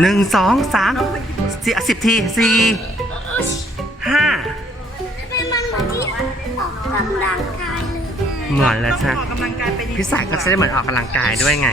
หนึ่งสองสามสี่สิบทีสี่ห้าทำไมมันเหมือนที่ออกกำลังกายเลยเหมือนแล้วใช่ต้องออกกำลังกายไปดีพี่สายก็จะได้เหมือนออกกำลังกายด้วยไง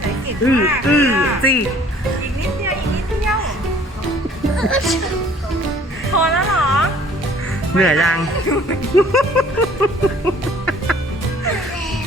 ใส่เก่งอือมากอือค่ะสี่อีกนิดเดียวอีกนิดเดียวพอแล้วเหรอเหนื่อยยัง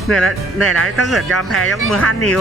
เหนื่อยแล้วเหนื่อยแล้วถ้าเกิดยอมแพ้ยกมือห้านิ้ว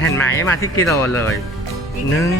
เลยเห็นไหมมาที่กิโลเลยอีกหนึ่ง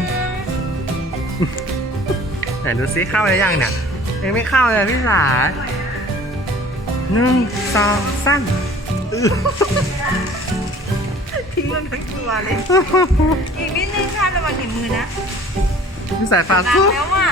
ไหนดูซิเข้าหรือยังเนี่ยยังไม่เข้าเลยพี่สาหนึ่งสองสามทิ้งมันทั้งตัวเลย อีกนิดนึงค่ะระวังหนีบมือนะพี่สายฟ้าล้างสู้แล้วอะ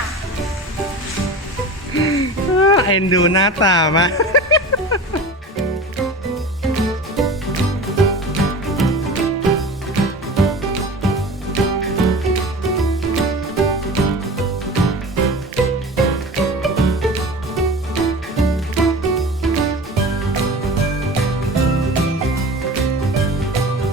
เอ็นดูหน้าตามา